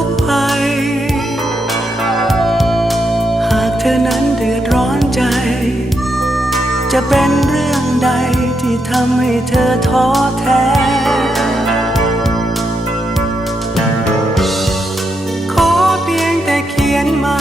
ก เธอนั้นเดือดร้อนใจ จะเป็นเรื่องใดที่ทำให้เธอท้อแท้ ขอเพียงแต่เขียนมา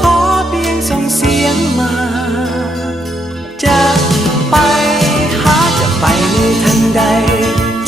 ขอเพียงส่งเสียงมา จะไปหาจะไปในทันใด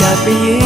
จะไปยืน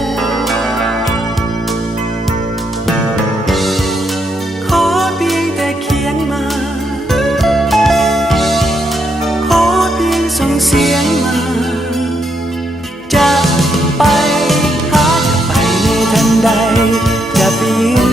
จะไปยืน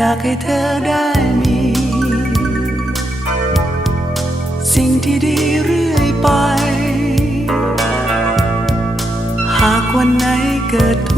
อยากให้เธอได้มี สิ่งที่ดีเรื่อยไป หากวันไหนเกิดทุ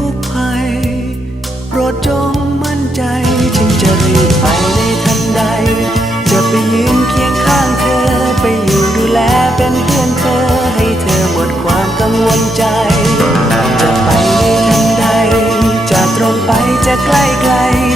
จะใกล้ไกล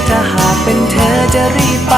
ถ้าหากเป็นเธอจะรีบไป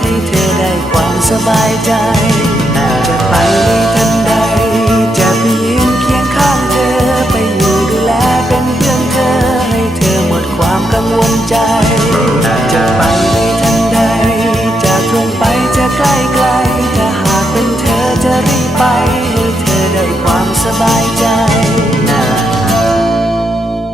ให้เธอได้ความสบายใจ จะไปทันใด